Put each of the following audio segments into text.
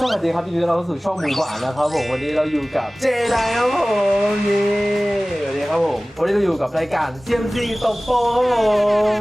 สวัสดีครับยินดีต้อนรับเข้าสู่ช่องหมูหวานนะครับผมวันนี้เราอยู่กับเจไดครับผมนี่สวัสดีครับผมวันนี้เราอยู่กับรายการเซียมซีตบโปครับผม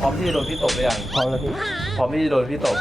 พร้อมที่จะโดนพี่ตบหรือยังพร้อมแล้วพี่พร้อมที่จะโดนพี่ตบ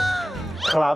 ครับ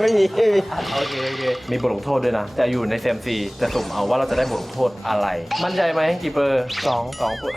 ไม่มีไม่มีโอเคโอเคมีบทลงโทษด้วยนะแต่อยู่ในเซียมซีจะสุ่มเอาว่าเราจะได้บทลงโทษอะไร มั่นใจไหมกี่เปอร์สองสองเปอร์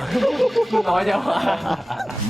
น้อยจังวะ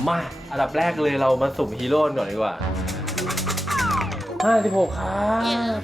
มาอันดับแรกเลยเรามาสุ่มฮีโร่ก่อนดีกว่า ห้าสิบหกครับ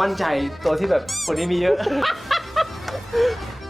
มั่นใจตัวที่แบบคนนี้มีเยอะ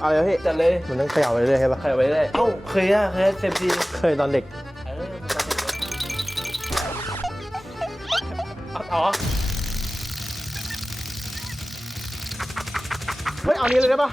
เอาเลยพี่จัดเลยมันต้องเขย่าไปเรื่อยๆใช่ปะใครไว้ได้เอ้าเคยอะเคยเซฟซีเคยตอนเด็กเอออ๋อ ไม่เอานี้เลยได้ปะ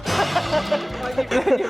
หยิบเลยหยิบ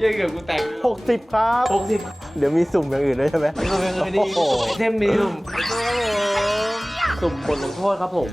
เยอะเกือบกูแตกหกสิบครับ หกสิบเดี๋ยวมีสุ่มอย่างอื่นด้วยใช่ไหมเออเออดีโอ้โหเทมมีสุ่มสุ่มบทลงโทษครับผม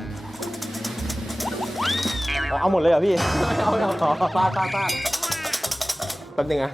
เอาหมดเลยเหรอพี่ เอาเอาเอาฟาดฟาดฟาดแป๊บนึงนะ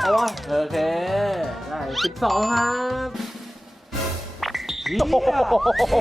เอาวะโอเค ได้สิบสองครับเหี้ย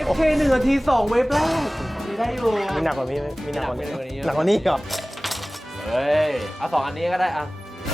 โอเคหนึ่งนาทีสองเว็บแรก ได้อยู่ มีหนักกว่านี้ไหมมีหนักกว่านี้มีหนักกว่านี้หนักกว่านี้เหรอเฮ้ย เอาสองอันนี้ก็ได้อะ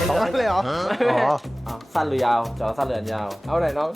สองอันเลยเหรออ๋ออะสั้นหรือยาวจอสั้นหรืออันยาว เอาไหนน้อง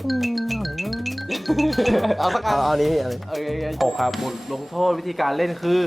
เอาสักอัเอานเอาอันนี้พี่เอันนี้ โอเคหกครับ บทลงโทษวิธีการเล่นคือ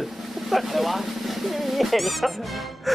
อะไรวะเห็น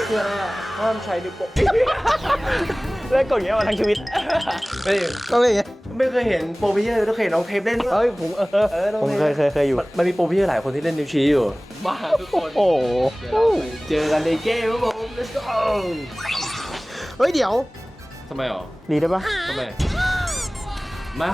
คืออะไรอะห้ามใช้นิ้วโป้ง เล่นกดอย่างเงี้ยมาทั้งชีวิตไม่ต้องเล่นอย่างเงี้ยไม่เคยเห็นโปรเพเยอร์ต้องเคยเห็นน้องเทปเล่นด้วยเอ้ยผมเออเออน้องผมทปเคยเคยเคยอยู่ มันมันมีโปรเพเยอร์หลายคนที่เล่นนิ้วชี้อยู่มาทุกคน โอ้โหเจอกันในเกมครับผม let's go เฮ้ยเดี๋ยวทำไมหรอดีได้ปะทำไมไม่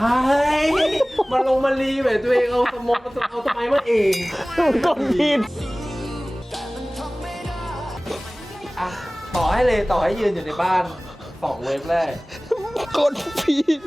มาลงมารีแบบตัวเองเอาสมองมาเอาทำไมมาเองมันกดผิดอะต่อให้เลยต่อให้ยืนอยู่ในบ้าน สองเว็บแรกกดผิด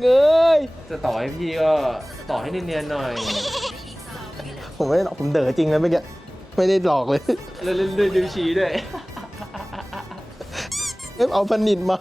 เงยจะต่อให้พี่ก็ต่อให้เนียนๆหน่อยผมไม่ได้หลอกผมเด๋อจริงนะเมื่อกี้ไม่ได้หลอกเลยแล้วเล่นด้วยนิ้วชี้ด้วยเอฟเอาพันิดมา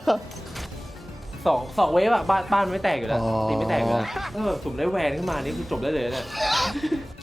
สองสองเวฟอะบ้านบ้านไม่แตกอยู่แล้วอ๋อตีไม่แตกอยู่แล้วเออสุ่มได้แวนขึ้นมานี่คือจบได้เลยเนี่ย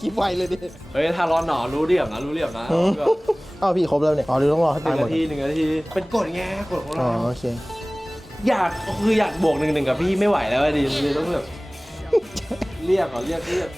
คิดไวเลยดิเฮ้ยถ้าร้อนหนอรู้เรียบนะรู้เรียบนะ อืมก็อ้าวพี่ครบแล้วเนี่ยอ๋อหรือต้องรอให้หตานึ่ยงหมดนาทีหนึ่งนาทีเป็นกฎไงกฎของอ๋อเราโอเค อยากคืออยากบวกหนึ่งหนึ่งกับพี่ไม่ไหวแล้วอะดิเลยต้องแบบเรียกเหรอเรียกเรียก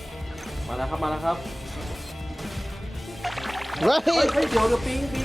มาแล้วครับมาแล้วครับเฮ้ยเฮ้ยเฮ้ยเดี๋ยวเดี๋ยวปิงปิง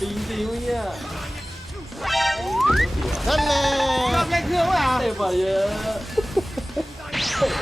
ปิงจริงวะเนี่ยนั่นแน่ชอบแย่งเครื่องว่ะเต็มอะเยอะ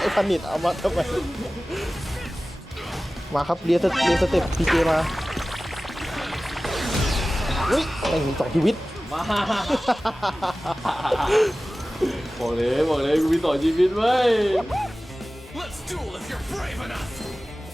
ไอ้พันิดเอามาทำไม มาครับเรียนสเรียนสเต็ปพีเจมาอุ้ยแต่งสองชีวิตมาบอกเลยบอกเลยกูมีต่อชีวิตเว้ย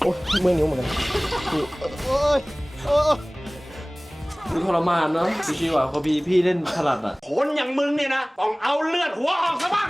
โอ้ยเมื่อยนิ้วเหมือนกันนี่โอ้ยโอ้ยกูทรมานเนาะชิวๆอะพอพี่พี่เล่นถนัดอะคนอย่างมึงเนี่ยนะ ต้องเอาเลือดหัวออกซะบ้าง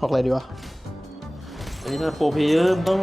ออกอะไรดีวะ อันนี้ถ้าโปรเพลเยอร์มันต้อง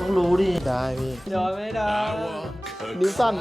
ต้องรู้ดิได้พี่ยอมไม่ได้นิ้วสั้น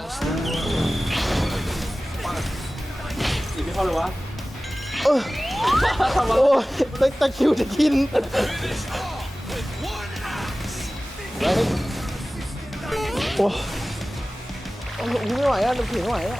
อีกไม่เข้าเลยวะเอ้ยโอ้ยตะตะคริวจะกินเฮ้ยโอ้ยโอ้ยไม่ไหวอะน้ำแข็งไม่ไหวอะ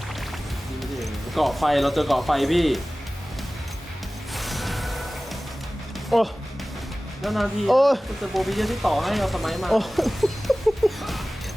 เกาะไฟเราเจอเกาะไฟพี่โอ้ย แล้วนาทีโอ้ยกูเจอโปรเพลเยอร์ที่ต่อให้เอาสมัยมาโอ้ย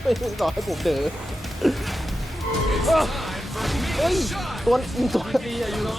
ไม่ต้องต่อให้ผมเด๋อโอ้ยเฮ้ย ตัวตัวพี่อายุแล้ว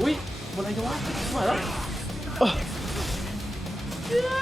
อุ้ยบนอะไรกันวะไม่ไหวแล้วเออ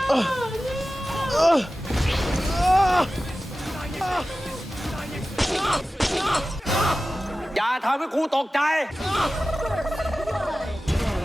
เอออย่าทำให้ครูตกใจ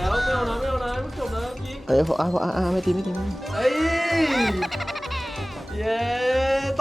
แล้วไม่เอานะไม่เอานะไม่จบนะยิงเอ้ยพออะพออะอะไม่ตีไม่ตีไม่ตีเอ้ยเย้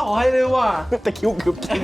ต่อให้เลยว่ะตะคริวเกือบกิน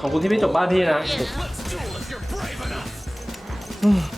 ขอบคุณที่ไม่จบบ้านพี่นะ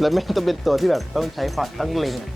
แล้วแม่งต้องเป็นตัวที่แบบต้องใช้ฝัดต้องเล็งอะ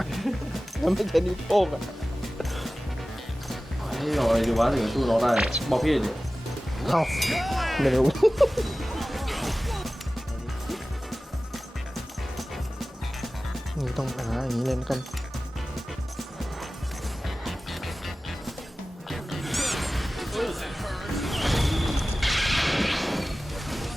แล้วไม่ใช้นิ้วโป้งอะนี่รออะไรดีวะถึงจะสู้น้องได้ บอกพี่ดิเอ้าไม่รู้ นี่ต้องหาอย่างนี้เลยเหมือนกัน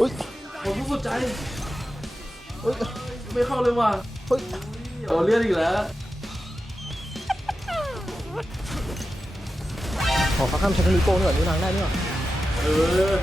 อุ้ยผมรู้สุดใจอุ้ยไม่เข้าเลยว่ะเฮ้ยโอ้เลือดอีกแล้วขอเขาข้ามชันนิโก้นี่ก่อนนิ้วนางได้นี่ก่อนเออ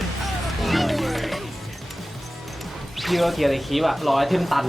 พี่ก็เกียร์ในคลิปอะร้อยเทมตัน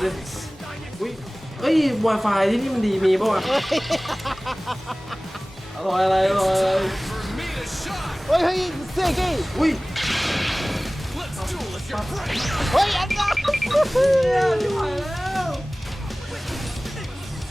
อุ้ยเอ้ย Wi-Fi ที่นี่มันดีมีป่าวะอร่อยอะไรอร่อยอะไรเฮ้ยเฮ้ยเซ่กี้อุ้ยเฮ้ยอันนั้นชิบหายแล้ว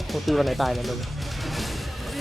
โคตีวันไหนตายเนี่ยมึง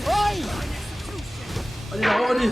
เฮ้ยเอาดิเอาดิ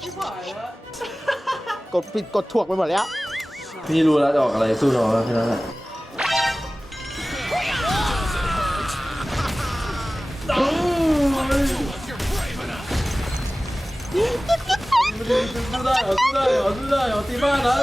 ชิบหายแล้ว กดปิดกดถ่วงไปหมดแล้ว พี่รู้แล้วจะออกอะไรสู้น้องแค่นั้นแหละสู้ได้เหรอสู้ได้เหรอสู้ได้เหรอตีบ้านนะ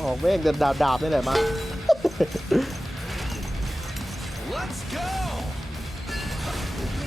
ออกเมฆเดินดาบดาบนี่แหละมา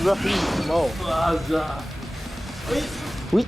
เรื่องโม่ว้าว จ้าวิ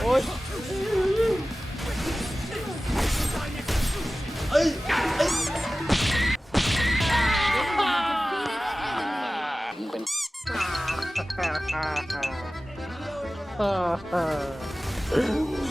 โอ้ยเอ้ย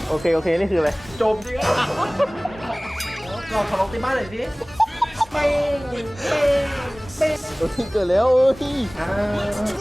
โอเค โอเค นี่คืออะไร จบจริงอะก่อนขอลองตีบ้านหน่อยสิ เป้งเป้งเป้งโอ้ยเกิดแล้วโอ้ยอ่า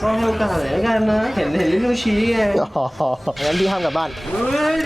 ก็ให้โอกาสหน่อยแล้วกันนะ เห็นเห็นที่นิ้วชี้ไงอ๋องั้นพี่ห้ามกลับบ้านเฮ้ย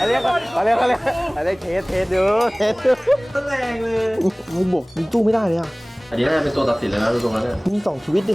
อะไรยกอะไรกอะไรยกอะไรเทสเทสดูเทสดูตะแรงเลยไม่บวกยิงตู้ไม่ได้เลยอะอันนี้น่าจะเป็นตัวตัดสินแล้วนะดูตรงนั้นเนี่ยมีสองชีวิตดิ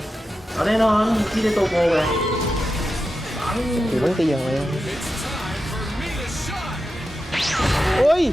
เอาแน่นอนที่ได้ตัวโกงไงหรือต้องตียังไงโอ้ย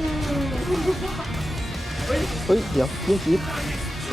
เฮ้ย เดี๋ยวยิงคิด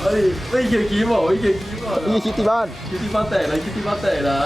เฮ้ยไม่เกี่ยวกีบอกไม่เกี่ยวกีบบอกยิงคิดที่บ้านคิดที่บ้านแตกนะคิดที่บ้านแตกนะ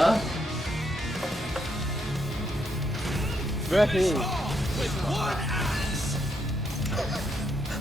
เฮ้ย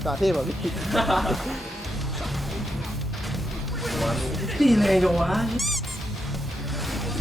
ตาเทพแบบพี่ตีแรงจังวะ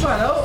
มาแล้ว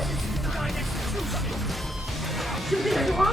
คิดที่ไหนจังวะ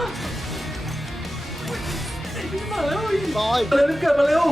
พี่มาแล้วลอยเร็วรีบเกิดมาเร็ว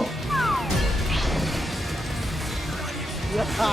อ่า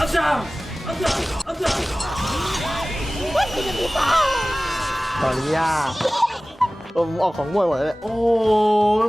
อาจารย์อาจารย์อาจารย์ตอนนี้ยากผมออกของมวยหมดแล้วเนี่ยโอ้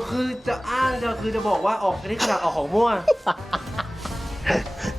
คือจะอ้างจะคือจะบอกว่าออกนี่ขนาดออกของมั่ว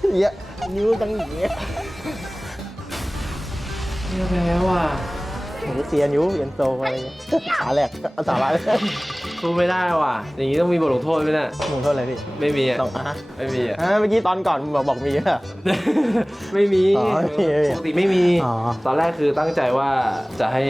เหี้ยนิ้วจังหนีเนี่ยแพ้ว่ะ หนูเสียนิ้วเย็นโซอะไรเงี้ยขาแหลกเอาสาระเลยสู้ไม่ได้ว่ะ อย่างนี้ต้องมีบทลงโทษไหมเนี่ยมึงโทษอะไรพี่ไม่มีอะ ต้องอะไม่มีอะ อะเมื่อกี้ตอนก่อนมึงบอกบอกมีอะ ไม่มีอ๋อไม่มีไม่มีปกติไม่มี อ๋อ ตอนแรกคือตั้งใจว่าจะให้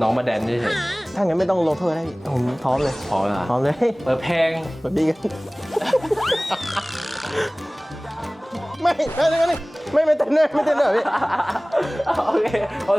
น้องมาแดนเฉยถ้างั้นไม่ต้องลงโทษได้พี่ผมพร้อมเลยๆพอละพร้อมเลยเปิดแพงแบบนี้กันไม่ไม่ไม่ไม่ไม่ไม่เต้นเลยไม่เต้นเลยพี่โอเคเอา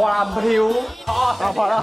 ความพริ้วเอาพอแล้ว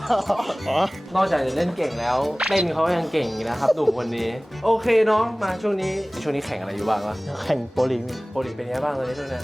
อ๋อนอกจากจะเล่นเก่งแล้วเต้นเขายังเก่งอีกนะครับหนุ่มคนนี้ โอเคน้องมาช่วงนี้ช่วงนี้แข่งอะไรอยู่บ้างวะแข่งโปรลิงโปรลิกเป็นยังไงบ้างตอนนี้ช่วงนี้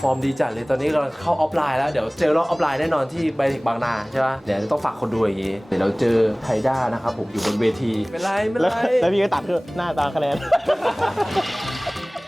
ฟอร์มดีจัดเลยตอนนี้เราเข้าออฟไลน์แล้วเดี๋ยวเจอรอบออฟไลน์แน่นอนที่ไบเทคบางนาใช่ปะเดี๋ยวต้องฝากคนดูอย่างงี้เดี๋ยวเราเจอไทด้านะครับผมอยู่บนเวทีเป็นไรไม่แล้วไรแล้วพี่ก็ตัดคือหน้าตาคะแนน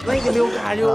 เล่นกันมีโอกาสอยู่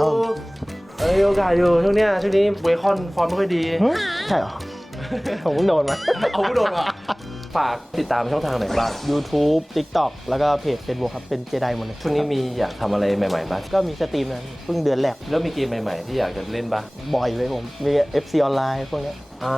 เอาเออมีโอกาสอยู่ช่วงเนี้ยช่วงนี้เวคอนฟอร์มไม่ค่อยดีหึใช่เหรอ ผมเพิ่งโดนมา เอาผู้โดนมา ฝากติดตามช่องทางไหนบ้าง YouTube TikTok แล้วก็เพจ Facebook ครับ เป็นเจไดหมดเลยช่วงนี้มีอยากทำอะไรใหม่ๆบ้างก็มีสตรีมนั้นเพิ่งเดือนแรกแล้วมีเกมใหม่ๆ ที่อยากจะเล่นบ้างบ่อยเลยผม มี FC ออนไลน์พวกเนี้ย อ่า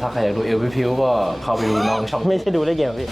ถ้าใครอยากดูเอลพิวๆก็เข้าไปดูน้องช่อง ไม่ใช่ดูได้เกมพี่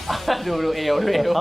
ดูดูเอลดูเอล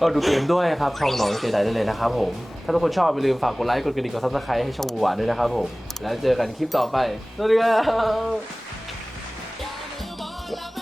ก็ดูเกมด้วยครับช่องน้องเจไดได้เลยนะครับผม ถ้าทุกคนชอบอย่าลืมฝากกดไลค์กดกระดิ่งกดซับสไครต์ให้ช่องบูหวานด้วยนะครับผม แล้วเจอกันคลิปต่อไปสวัสดีครับ